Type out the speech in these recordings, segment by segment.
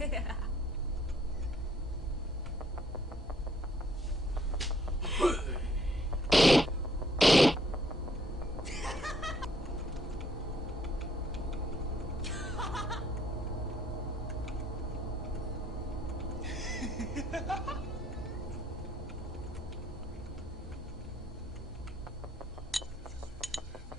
응?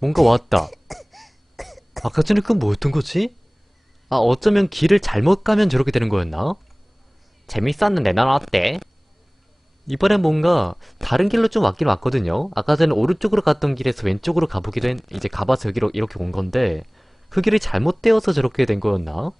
뭔가 왔다. 아까 전에 그건 뭐였던 거지? 아, 어쩌면 길을 잘못 가면 저렇게 되는 거였나? 재밌었는데 넌 어때? 이번엔 뭔가 다른 길로 좀 왔긴 왔거든요. 아까 전에 오른쪽으로 갔던 길에서 왼쪽으로 가보기도 했, 이제 가봐서 여기로 이렇게 온 건데 그 길이 잘못되어서 저렇게 된 거였나?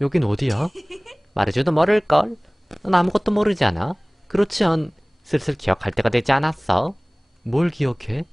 여긴 어디야? 말해줘도 모를걸? 넌 아무것도 모르지 않아? 그렇지 않 슬슬 기억할 때가 되지 않았어? 뭘 기억해?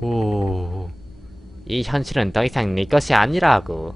오... 이 현실은 더 이상 네 것이 아니라고.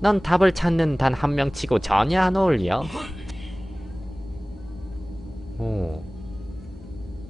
넌 답을 찾는 단 한 명치고 전혀 안 어울려. 오...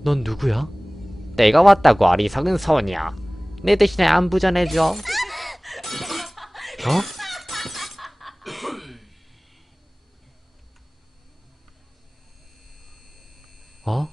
넌 누구야? 내가 왔다고 어리석은 소녀. 내 대신에 안부 전해줘. 어? 어?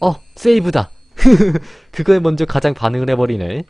어, 세이브다. 그거에 먼저 가장 반응을 해버리네.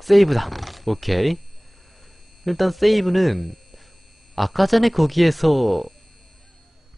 세이브다. 오케이. 일단 세이브는 아까 전에 거기에서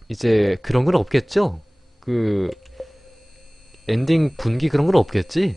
이제 그런 건 없겠죠? 그 엔딩 분기 그런 건 없겠지?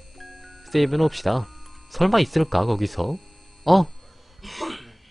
세이브는 없시다. 설마 있을까 거기서? 어?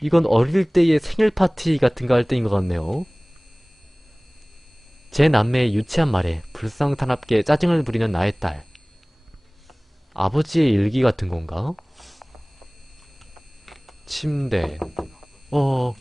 이건 어릴 때의 생일 파티 같은 거 할 때인 것 같네요. 제 남매의 유치한 말에 불성탄합게 짜증을 부리는 나의 딸. 아버지의 일기 같은 건가? 침대. 어.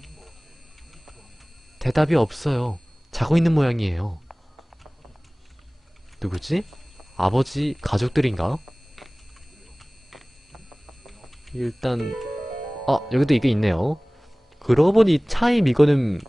대답이 없어요. 자고 있는 모양이에요. 누구지? 아버지 가족들인가? 일단 아 여기도 이게 있네요. 그러고 보니 차임 이거는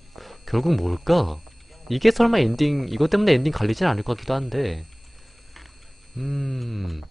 결국 뭘까? 이게 설마 엔딩 이것 때문에 엔딩 갈리진 않을 것 같기도 한데 음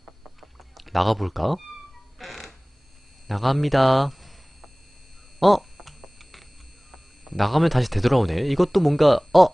나가볼까? 나갑니다. 어? 나가면 다시 되돌아오네. 이것도 뭔가 어?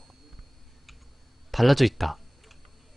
달라져 있다.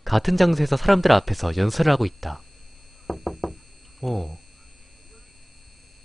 같은 장소에서 사람들 앞에서 연설을 하고 있다. 어.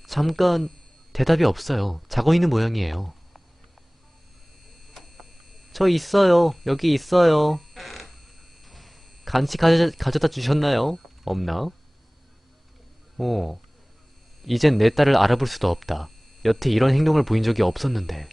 잠깐 대답이 없어요. 자고 있는 모양이에요. 저 있어요. 여기 있어요. 간식 가져, 가져다 주셨나요? 없나? 어. 이젠 내 딸을 알아볼 수도 없다. 여태 이런 행동을 보인 적이 없었는데.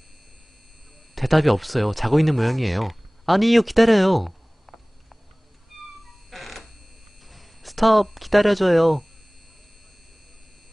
대답이 없어요. 자고 있는 모양이에요. 아니요, 기다려요. 스톱, 기다려줘요.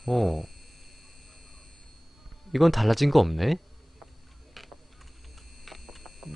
어. 이건 달라진 거 없네?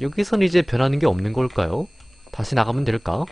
여기선 이제 변하는 게 없는 걸까요? 다시 나가면 될까?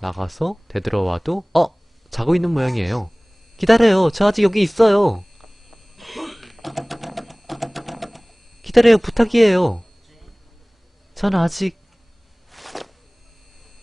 나가서 되돌아와도 어! 자고 있는 모양이에요. 기다려요. 저 아직 여기 있어요. 기다려요. 부탁이에요. 전 아직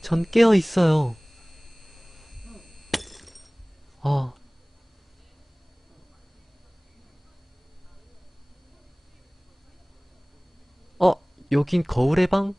전 깨어 있어요. 아. 어, 여긴 거울의 방?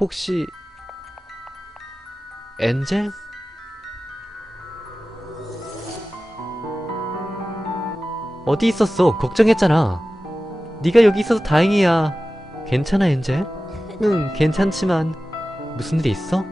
혹시 엔젤? 어디 있었어? 걱정했잖아. 네가 여기 있어서 다행이야. 괜찮아, 엔젤? 응, 괜찮지만 무슨 일이 있어?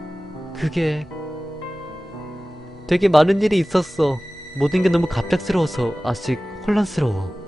그게 되게 많은 일이 있었어. 모든 게 너무 갑작스러워서 아직 혼란스러워.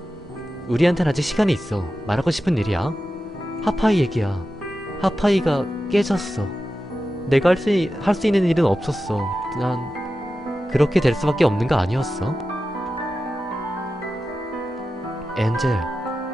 우리한텐 아직 시간이 있어. 말하고 싶은 일이야. 하파이 얘기야. 하파이가 깨졌어. 내가 할 수, 할 수 있는 일은 없었어. 난 그렇게 될 수밖에 없는 거 아니었어? 엔젤,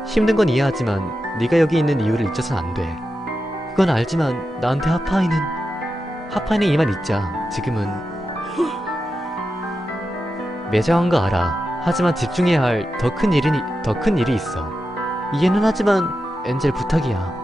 힘든 건 이해하지만 네가 여기 있는 이유를 잊어서는 안 돼. 그건 알지만 나한테 하파이는 하파이는 이만 잊자. 지금은 매정한 거 알아. 하지만 집중해야 할 더 큰 일이 더 큰 일이 있어. 이해는 하지만 엔젤 부탁이야.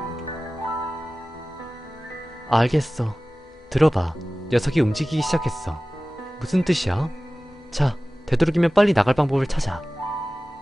알겠어. 들어봐. 녀석이 움직이기 시작했어. 무슨 뜻이야? 자, 되도록이면 빨리 나갈 방법을 찾아.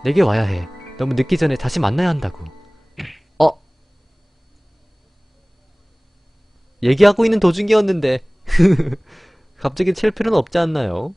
내게 와야 해. 너무 늦기 전에 다시 만나야 한다고. 어? 얘기하고 있는 도중이었는데. 갑자기 칠 필요는 없지 않나요?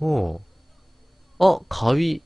어. 어, 가위.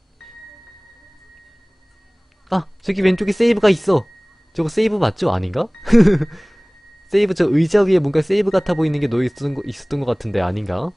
아, 저기 왼쪽에 세이브가 있어. 저거 세이브 맞죠? 아닌가? 세이브 저 의자 위에 뭔가 세이브 같아 보이는 게 놓여 있었던 거, 있었던 것 같은데 아닌가?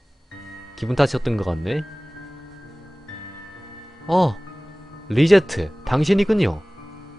기분 탓이었던 것 같네. 어, 리제트, 당신이군요.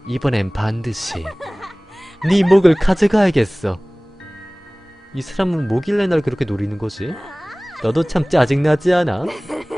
이번엔 반드시 네 목을 가져가야겠어. 이 사람은 뭐길래 날 그렇게 노리는 거지? 너도 참 짜증나지 않아?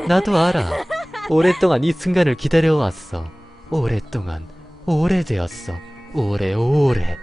나도 알아. 오랫동안 이 순간을 기다려왔어. 오랫동안, 오래되었어. 오래오래.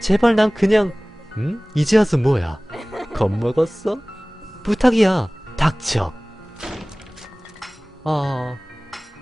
제발 난 그냥, 응? 이제 와서 뭐야? 겁먹었어? 부탁이야. 닥쳐. 아,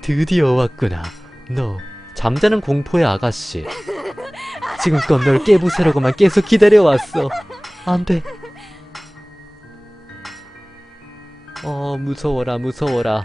드디어 왔구나. 너, 잠자는 공포의 아가씨. 지금껏 널 깨부수려고만 계속 기다려왔어. 안 돼. 어, 무서워라, 무서워라.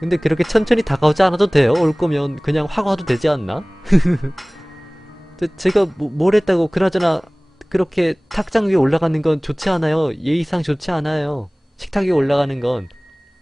근데 그렇게 천천히 다가오지 않아도 돼요. 올 거면 그냥 확 와도 되지 않나? 제- 제가 뭐, 뭘 했다고 그나저나 그렇게 탁장 위에 올라가는 건 좋지 않아요. 예의상 좋지 않아요. 식탁 위에 올라가는 건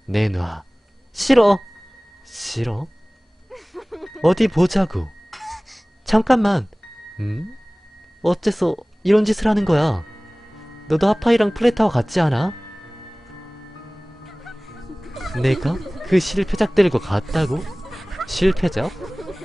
내놔. 싫어. 싫어? 어디 보자고. 잠깐만. 음? 어째서 이런 짓을 하는 거야? 너도 하파이랑 플레타와 같지 않아? 내가 그 실패작 들고 갔다고? 실패작?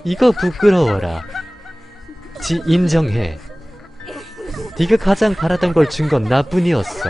이거 부끄러워라. 지 인정해. 네가 가장 바라던 걸 준 건 나뿐이었어.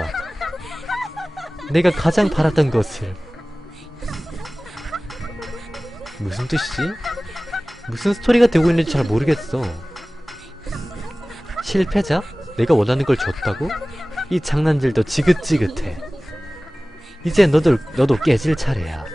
내가 가장 바라던 것을. 무슨 뜻이지? 무슨 스토리가 되고 있는지 잘 모르겠어. 실패자? 내가 원하는 걸 줬다고? 이 장난질도 지긋지긋해. 이제 너도, 너도 깨질 차례야.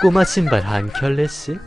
꼬마 신발 한 켤레씩?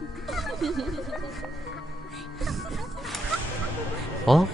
어?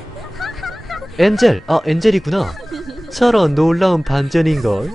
엔젤! 아, 엔젤이구나. 저런 놀라운 반전인걸.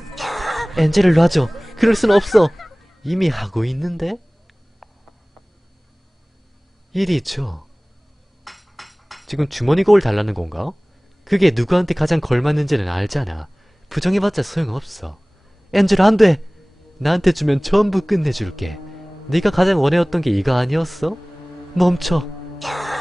엔젤을 놔줘. 그럴 순 없어. 이미 하고 있는데? 이리 줘. 지금 주머니 거울 달라는 건가? 그게 누구한테 가장 걸맞는지는 알잖아. 부정해봤자 소용없어. 엔젤 안 돼! 나한테 주면 전부 끝내줄게. 네가 가장 원해왔던 게 이거 아니었어? 멈춰.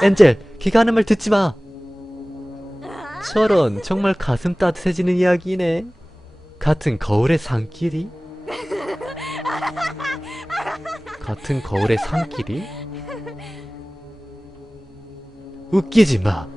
엔젤, 걔가 하는 말 듣지 마. 저런 정말 가슴 따뜻해지는 이야기네. 같은 거울의 산길이? 같은 거울의 산길이? 웃기지 마.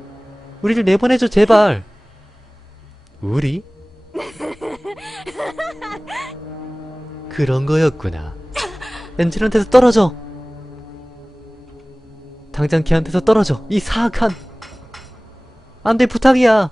우리를 내보내줘 제발. 우리? 그런 거였구나. 엔젤한테서 떨어져. 당장 걔한테서 떨어져. 이 사악한. 안 돼 부탁이야.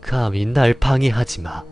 감히 날 방해하지 마.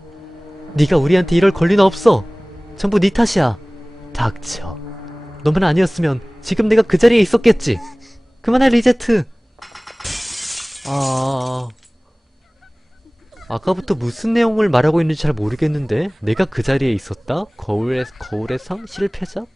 네가 우리한테 이럴 권리는 없어. 전부 네 탓이야. 닥쳐. 너만 아니었으면 지금 내가 그 자리에 있었겠지. 그만해 리제트. 아. 아까부터 무슨 내용을 말하고 있는지 잘 모르겠는데 내가 그 자리에 있었다? 거울의 거울의 상 실패자?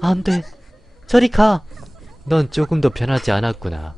안 돼. 저리 가. 넌 조금 더 변하지 않았구나.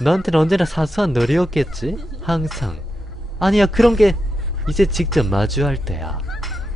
너한테는 언제나 사소한 놀이였겠지? 항상. 아니야, 그런 게 이제 직접 마주할 때야.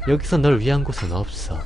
여기서 널 위한 곳은 없어.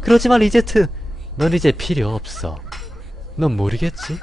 그러지 마, 리제트. 넌 이제 필요 없어. 넌 모르겠지?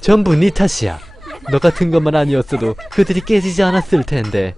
전부 네 탓이야. 너 같은 것만 아니었어도 그들이 깨지지 않았을 텐데.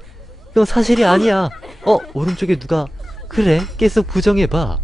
그건 사실이 아니야. 어, 오른쪽에 누가 그래, 계속 부정해봐.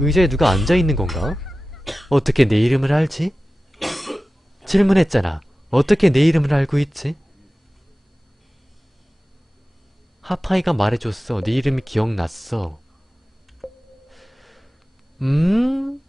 의자에 누가 앉아있는 건가? 어떻게 내 이름을 알지? 질문했잖아. 어떻게 내 이름을 알고 있지? 하파이가 말해줬어. 네 이름이 기억났어. 음?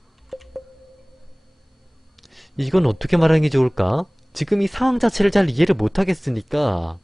이건 어떻게 말하는 게 좋을까? 지금 이 상황 자체를 잘 이해를 못하겠으니까.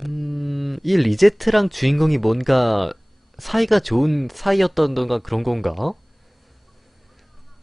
음, 이 리제트랑 주인공이 뭔가 사이가 좋은 사이였던던가 그런 건가?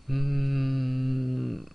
음,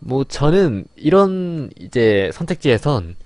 뭐 저는 이런 이제 선택지에선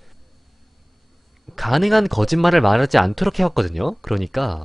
가능한 거짓말을 말하지 않도록 해왔거든요. 그러니까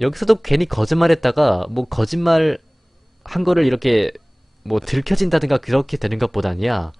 여기서도 괜히 거짓말했다가 뭐 거짓말 한 거를 이렇게 뭐 들켜진다든가 그렇게 되는 것보다니야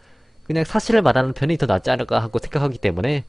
그냥 사실을 말하는 편이 더 낫지 않을까 하고 생각하기 때문에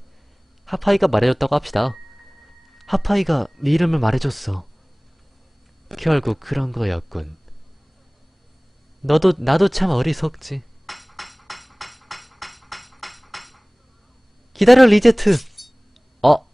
하파이가 말해줬다고 합시다. 하파이가 네 이름을 말해줬어. 결국 그런 거였군. 너도 나도 참 어리석지. 기다려 리제트. 어?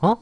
어?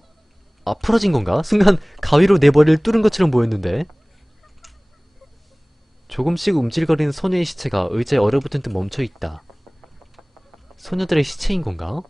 아 풀어진 건가? 순간 가위로 내 머리를 뚫은 것처럼 보였는데. 조금씩 움찔거리는 소녀의 시체가 의자에 얼어붙은 듯 멈춰 있다. 소녀들의 시체인 건가?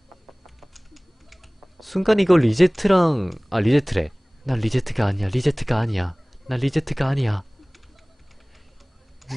순간 이거 리제트랑 아 리제트래. 난 리제트가 아니야. 리제트가 아니야. 난 리제트가 아니야.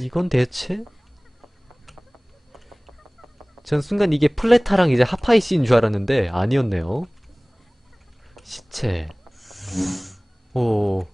이건 대체? 전 순간 이게 플레타랑 이제 하파이씨인 줄 알았는데 아니었네요. 시체. 오.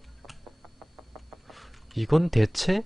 이건 대체?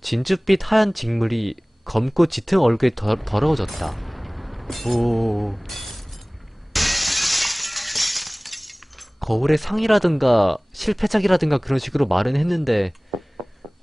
진주빛 하얀 직물이 검고 짙은 얼굴이 더, 더러워졌다. 오. 거울의 상이라든가 실패작이라든가 그런 식으로 말은 했는데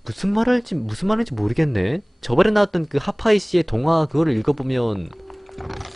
무슨 말을 할지 무슨 말인지 모르겠네. 저번에 나왔던 그 하파이 씨의 동화 그거를 읽어보면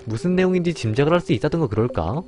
무슨 내용인지 짐작을 할 수 있다던가 그럴까?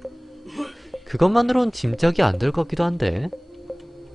그것만으로는 짐작이 안 될 것 같기도 한데.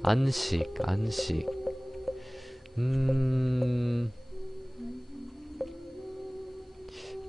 안식, 안식. 음.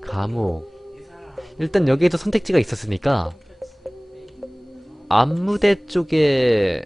감옥. 일단 여기에도 선택지가 있었으니까 안무대 쪽에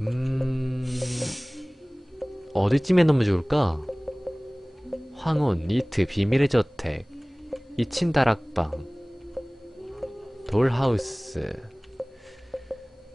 음 어디쯤에 넣으면 좋을까? 황혼, 니트, 비밀의 저택, 이친 다락방, 돌하우스.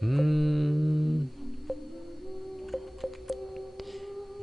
음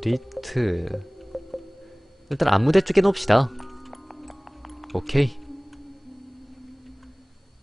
리트 일단 안무대 쪽에 놓읍시다. 오케이.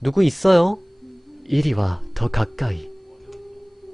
누구 있어요? 이리 와, 더 가까이.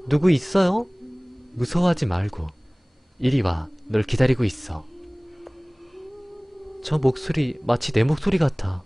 누구 있어요? 무서워하지 말고. 이리 와, 널 기다리고 있어. 저 목소리, 마치 내 목소리 같아.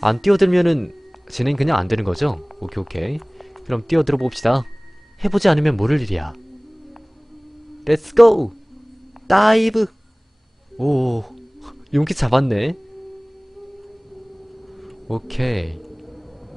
안 뛰어들면은, 진행 그냥 안 되는 거죠? 오케이, 오케이. 그럼 뛰어들어 봅시다. 해보지 않으면 모를 일이야. 렛츠 고! 다이브! 오, 용기 잡았네. 오케이.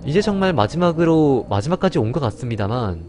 이제 정말 마지막으로, 마지막까지 온 것 같습니다만,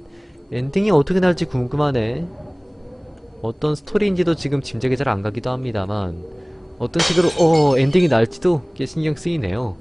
엔딩이 어떻게 날지 궁금하네. 어떤 스토리인지도 지금 짐작이 잘 안 가기도 합니다만, 어떤 식으로, 어, 엔딩이 날지도 꽤 신경 쓰이네요.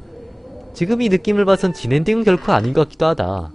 지금 이 느낌을 봐선 진엔딩은 결코 아닌 것 같기도 하다.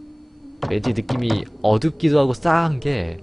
왠지 느낌이 어둡기도 하고 싸한 게,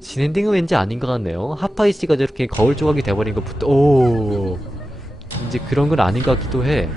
진엔딩은 왠지 아닌 것 같네요. 하파이 씨가 저렇게 거울 조각이 돼버린 것부터, 오, 이제 그런 건 아닌 것 같기도 해.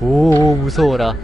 오, 무서워라.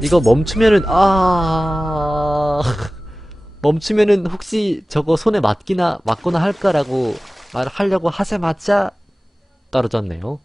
이거 멈추면은, 아, 멈추면은 혹시 저거 손에 맞기나, 맞거나 할까라고 말하려고 하자마자 떨어졌네요.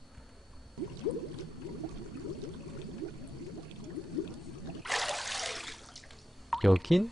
여긴?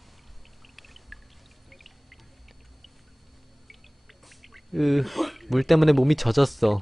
으, 물 때문에 몸이 젖었어.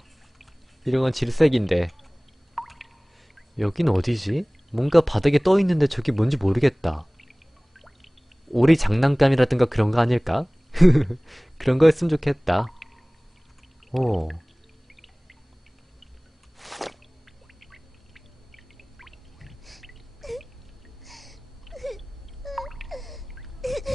이런 건 질색인데. 여긴 어디지? 뭔가 바닥에 떠 있는데 저게 뭔지 모르겠다. 오리 장난감이라든가 그런 거 아닐까? 그런 거였으면 좋겠다. 오.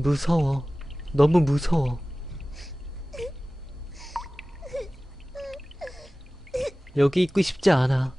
무서워. 너무 무서워. 여기 있고 싶지 않아.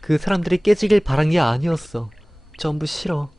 그 사람들이 깨지길 바란 게 아니었어. 전부 싫어.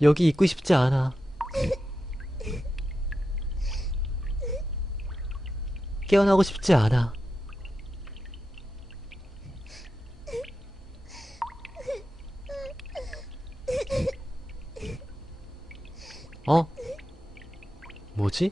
여기 있고 싶지 않아. 깨어나고 싶지 않아. 어? 뭐지?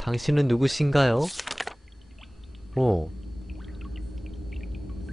당신은 누구신가요? 오.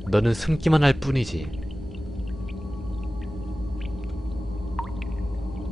너는 숨기만 할 뿐이지.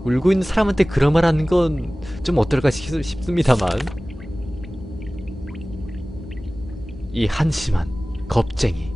울고 있는 사람한테 그런 말 하는 건 좀 어떨까 싶, 싶습니다만. 이 한심한 겁쟁이.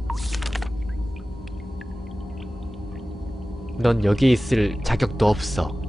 넌 여기 있을 자격도 없어.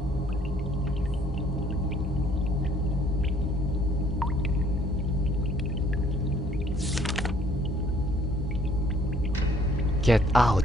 Get out.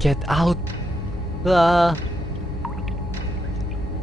Get out. 으아.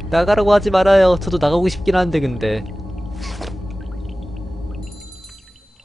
나가라고 하지 말아요. 저도 나가고 싶긴 한데, 근데.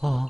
어.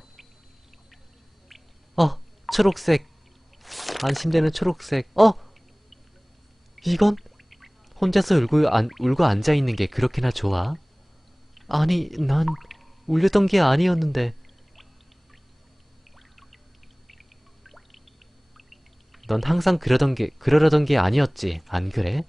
어, 초록색. 안심되는 초록색. 어! 이건? 혼자서 울고, 안, 울고 앉아있는 게 그렇게나 좋아? 아니, 난, 울렸던 게 아니었는데. 넌 항상 그러던 게, 그러려던 게 아니었지, 안 그래?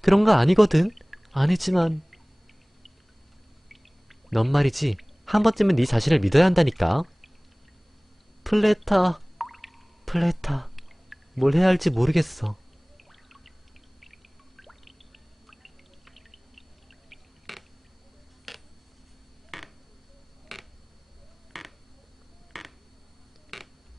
그런 거 아니거든? 아니지만. 넌 말이지, 한 번쯤은 네 자신을 믿어야 한다니까? 플레타, 플레타. 뭘 해야 할지 모르겠어.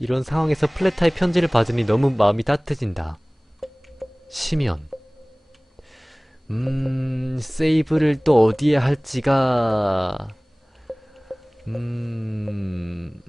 이런 상황에서 플레타의 편지를 받으니 너무 마음이 따뜻해진다. 시면. 음, 세이브를 또 어디에 할지가, 음,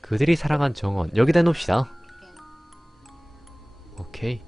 그들이 사랑한 정원. 여기다 놓읍시다. 오케이.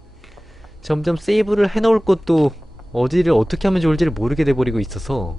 점점 세이브를 해놓을 것도 어디를 어떻게 하면 좋을지를 모르게 돼버리고 있어서,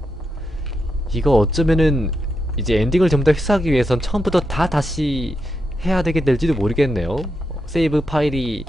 이거 어쩌면은, 이제 엔딩을 전부 다 획수하기 위해선 처음부터 다 다시 해야 되게 될지도 모르겠네요. 세이브 파일이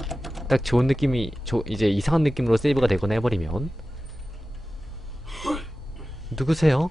딱 좋은 느낌이 조, 이제 이상한 느낌으로 세이브가 되거나 해버리면 누구세요?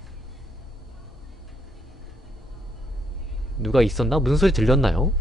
누가 있었나? 무슨 소리 들렸나요?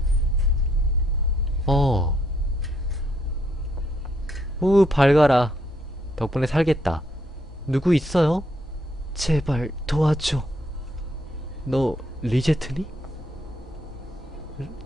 어. 우 밝아라. 덕분에 살겠다. 누구 있어요? 제발 도와줘. 너 리제트니?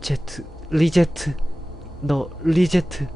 제트 리제트. 너 리제트.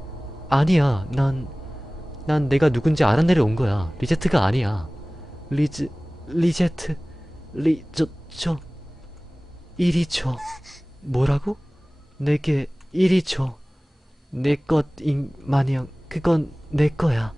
아니야. 난난 내가 누군지 알아내려 온 거야. 리제트가 아니야. 리즈 리제트. 리저저. 이리 줘. 뭐라고? 내게 이리 줘 내 것인 마냥 그건 내 거야.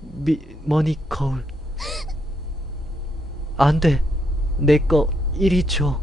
미 머니 거울. 안돼 내 거 이리 줘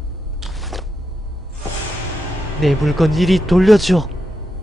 내 물건 이리 돌려줘.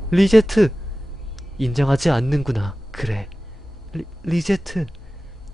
리제트 인정하지 않는구나. 그래. 리, 리제트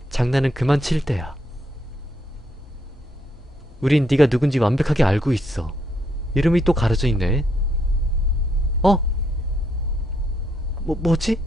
장난은 그만 칠 때야. 우린 네가 누군지 완벽하게 알고 있어. 이름이 또 가려져 있네. 어? 뭐, 뭐지?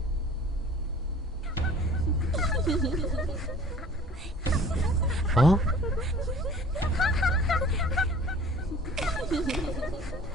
어?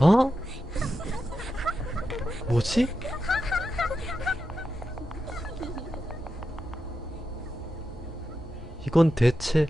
어? 뭐지? 이건 대체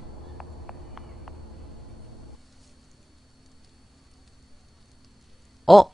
어?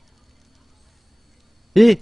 이?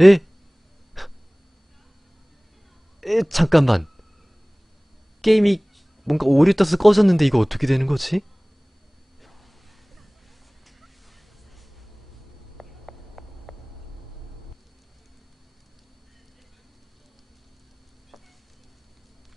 에? 에, 잠깐만. 게임이 뭔가 오류 떠서 꺼졌는데 이거 어떻게 되는 거지?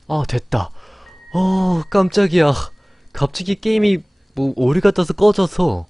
아, 됐다. 어, 깜짝이야. 갑자기 게임이 뭐 오류가 떠서 꺼져서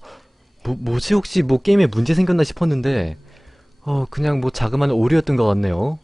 뭐, 뭐지 혹시 뭐 게임에 문제 생겼나 싶었는데 어, 그냥 뭐 자그마한 오류였던 것 같네요.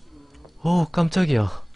어, 깜짝이야.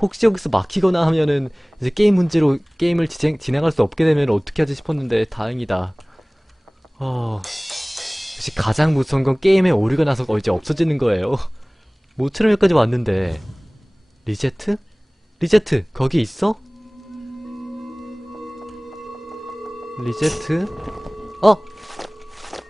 혹시 여기서 막히거나 하면은 이제 게임 문제로 게임을 진행, 진행할 수 없게 되면 어떻게 하지 싶었는데 다행이다. 어, 역시 가장 무서운 건 게임에 오류가 나서 이제 없어지는 거예요. 모처럼 여기까지 왔는데 리제트? 리제트 거기 있어? 리제트? 어!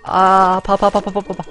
아, 봐.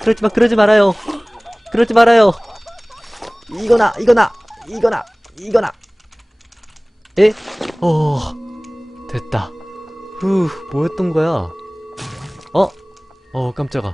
그러지 마, 그러지 말아요. 그러지 말아요. 이거나, 이거나, 이거나, 이거나. 에? 어, 됐다. 후, 뭐였던 거야? 어? 어, 깜짝아.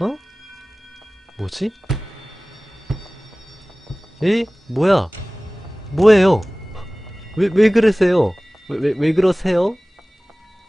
어? 뭐지? 에? 뭐야? 뭐예요? 왜, 왜 그러세요? 왜, 왜, 왜 그러세요?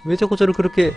왜 자꾸 저를 그렇게,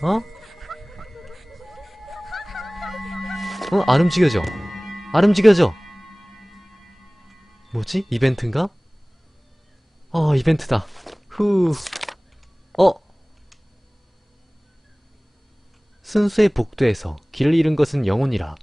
어? 어? 안 움직여져. 안 움직여져. 뭐지? 이벤트인가? 어, 이벤트다. 후. 어? 순수의 복도에서 길을 잃은 것은 영혼이라.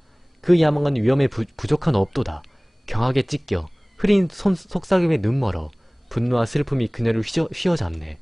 그 야망은 위험에 부, 부족한 업도다. 경하게 찢겨 흐린 손, 속삭임에 눈멀어 분노와 슬픔이 그녀를 휘어, 휘어잡네.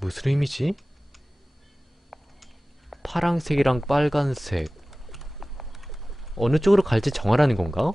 무슨 의미지? 파랑색이랑 빨간색. 어느 쪽으로 갈지 정하라는 건가?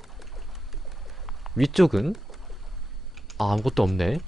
위쪽은? 아, 아무것도 없네.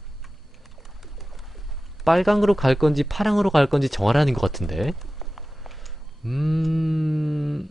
빨강으로 갈 건지 파랑으로 갈 건지 정하라는 것 같은데. 음...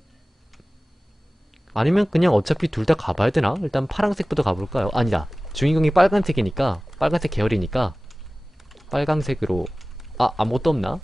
아니면 그냥 어차피 둘 다 가봐야 되나? 일단 파랑색부터 가볼까요? 아니다. 주인공이 빨간색이니까, 빨간색 계열이니까, 빨강색으로, 아, 아무것도 없나?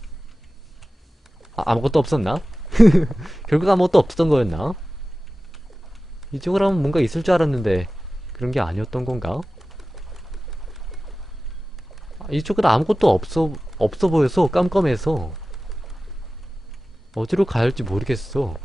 아, 아무것도 없었나? 결국 아무것도 없었던 거였나? 이쪽으로 하면 뭔가 있을 줄 알았는데, 그런 게 아니었던 건가? 아, 이쪽은 아무것도 없어, 없어 보여서 깜깜해서, 어디로 가야 할지 모르겠어.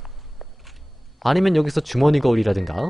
아니면 여기서 주머니 거울이라든가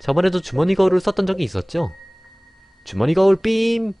저번에도 주머니 거울을 썼던 적이 있었죠? 주머니 거울 빔!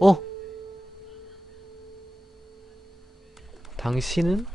어? 당신은?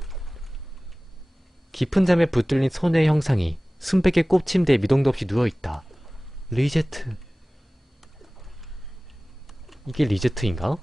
깊은 잠에 붙들린 손의 형상이 순백의 꼽침대에 미동도 없이 누워있다. 리제트. 이게 리제트인가?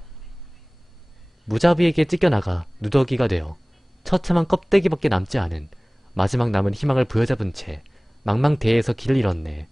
무자비에게 찢겨나가 누더기가 되어 처참한 껍데기밖에 남지 않은 마지막 남은 희망을 부여잡은 채 망망대해에서 길을 잃었네.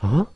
어?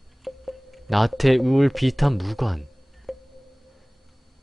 나태 우울 비탄 무관.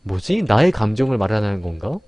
뭐지? 나의 감정을 말하는 건가?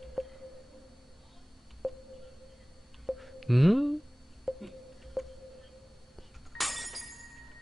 음?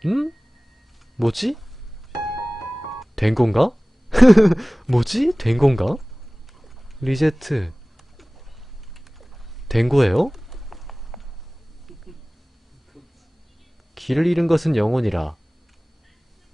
음? 뭐지? 된 건가? 뭐지? 된 건가? 리제트. 된 거예요? 길을 잃은 것은 영혼이라.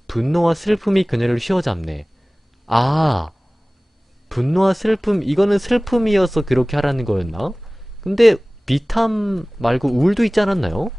분노와 슬픔이 그녀를 휘어잡네. 아, 분노와 슬픔, 이거는 슬픔이어서 그렇게 하라는 거였나? 근데 비탄 말고 우울도 있지 않았나요?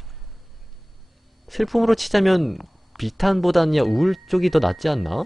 슬픔으로 치자면 비탄보다는 우울 쪽이 더 낫지 않나?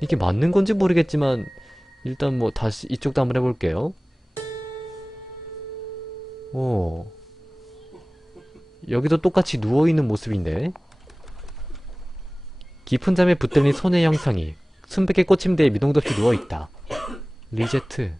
이게 맞는 건지 모르겠지만 일단 뭐 다시 이쪽도 한번 해볼게요. 오. 여기도 똑같이 누워있는 모습인데 깊은 잠에 붙들린 손의 형상이 순백의 꽃침대에 미동도 없이 누워있다. 리제트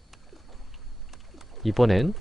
이번엔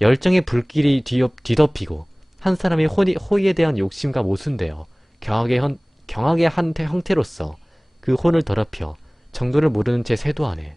열정의 불길이 뒤엎, 뒤덮이고 한 사람의 호니, 호의에 대한 욕심과 모순되어 경악의, 현, 경악의 한 형태로서 그 혼을 더럽혀 정도를 모르는 채 쇄도하네.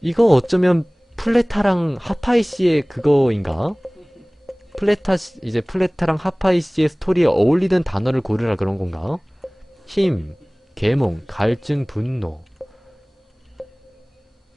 이거 어쩌면 플레타랑 하파이 씨의 그거인가? 플레타, 이제 플레타랑 하파이 씨의 스토리에 어울리는 단어를 고르라 그런 건가? 힘, 계몽, 갈증, 분노.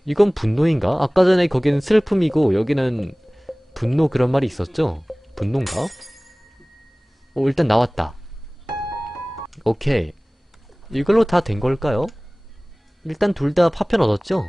이건 분노인가? 아까 전에 거기는 슬픔이고 여기는 분노 그런 말이 있었죠? 분노인가? 오, 일단 나왔다. 오케이. 이걸로 다 된 걸까요? 일단 둘 다 파편 얻었죠?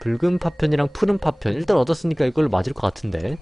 붉은 파편이랑 푸른 파편 일단 얻었으니까 이걸로 맞을 것 같은데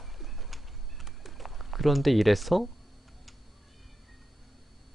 그런데 이래서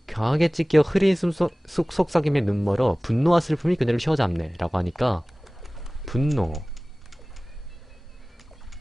강하게 찢겨 흐린 숨 속, 속, 속삭임에 눈멀어 분노와 슬픔이 그녀를 휘어잡네 라고 하니까 분노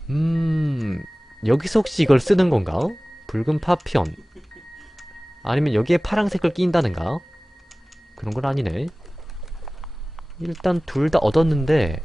음... 여기서 혹시 이걸 쓰는 건가? 붉은 파편 아니면 여기에 파랑색을 끼인다는가? 그런 건 아니네 일단 둘 다 얻었는데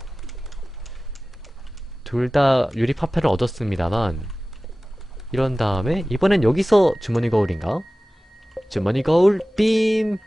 둘 다 유리 파편을 얻었습니다만 이런 다음에 이번엔 여기서 주머니 거울인가? 주머니 거울 빔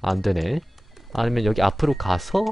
안되네 아니면 여기 앞으로 가서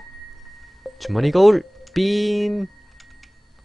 주머니 거울 빔.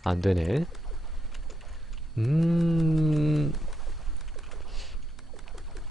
안되네. 음...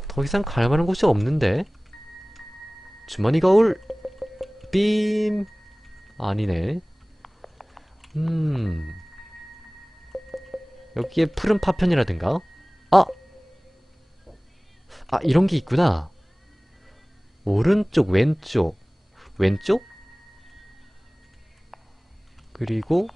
더 이상 갈만한 곳이 없는데? 주머니 거울 빔. 아니네. 음. 여기에 푸른 파편이라든가? 아! 아 이런 게 있구나. 오른쪽 왼쪽. 왼쪽 그리고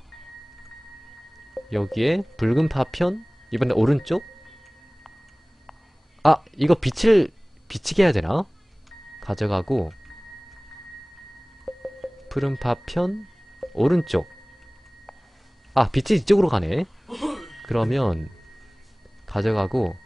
여기에 붉은 파편? 이번에 오른쪽? 아 이거 빛을 비치게 해야 되나? 가져가고 푸른 파편 오른쪽. 아 빛이 이쪽으로 가네. 그러면 가져가고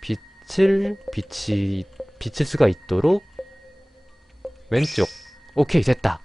빛을 빛이 비칠 수가 있도록 왼쪽. 오케이 됐다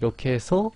이렇게 해서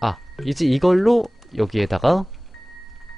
아 이제 이걸로 여기에다가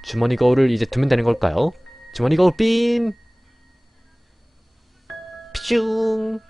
주머니 거울을 이제 두면 되는 걸까요? 주머니 거울 빔! 피슝!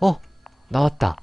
어 나왔다.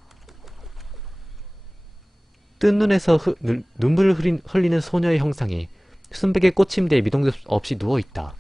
뜬 눈에서 흐, 눈- 눈물을 흐린, 흘리는 소녀의 형상이 순백의 꽃침대에 미동 없이 누워있다.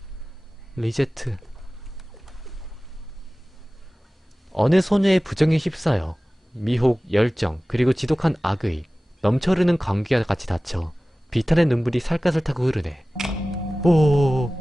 리제트. 어느 소녀의 부정에 휩싸여 미혹, 열정, 그리고 지독한 악의 넘쳐흐르는 광기와 같이 닫혀 비탄의 눈물이 살갗을 타고 흐르네 오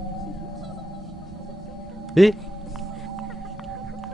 예?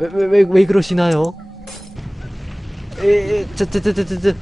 왜, 왜, 왜, 왜 그러시나요? 에, 저, 저, 저, 저, 저, 저.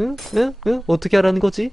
응? 응? 응? 어떻게 하라는 거지?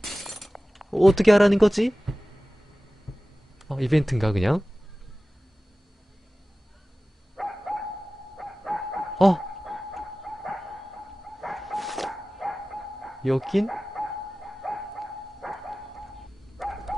어떻게 하라는 거지? 어, 이벤트인가, 그냥? 어! 여긴?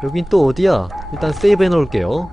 여긴 또 어디야? 일단 세이브 해놓을게요.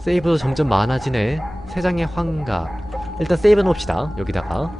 세이브도 점점 많아지네. 세 장의 환각. 일단 세이브 해놓읍시다. 여기다가.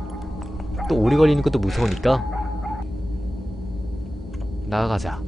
또 오래 걸리는 것도 무서우니까. 나가자.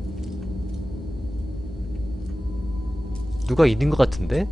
누가 있는 것 같은데?